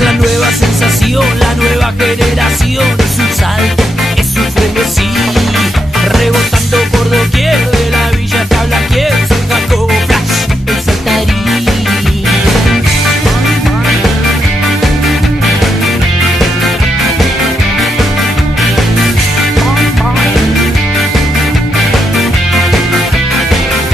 la nueva sensación, la nueva generación. Es un salto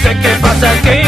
sé qué pasa aquí.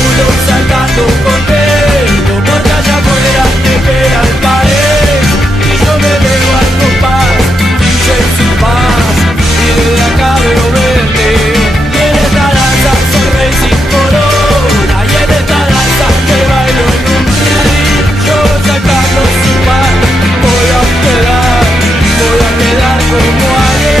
como areia.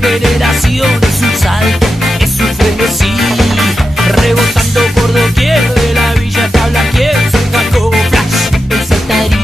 generación es un salto, es un frenesí, rebotando por doquier de la villa hasta Blaquier, San Jacobo Flash, el saltarín.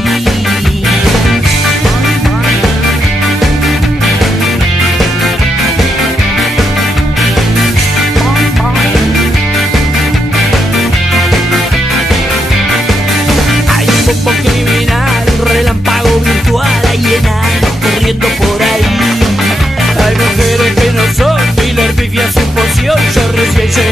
Hay un bombo criminal, un relámpago virtual, hay enano corriendo por ahí.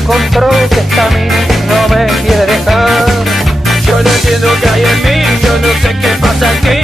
encontró que esta mina no me quiere dejar. Yo no entiendo qué hay en mí, yo no sé qué pasa aquí.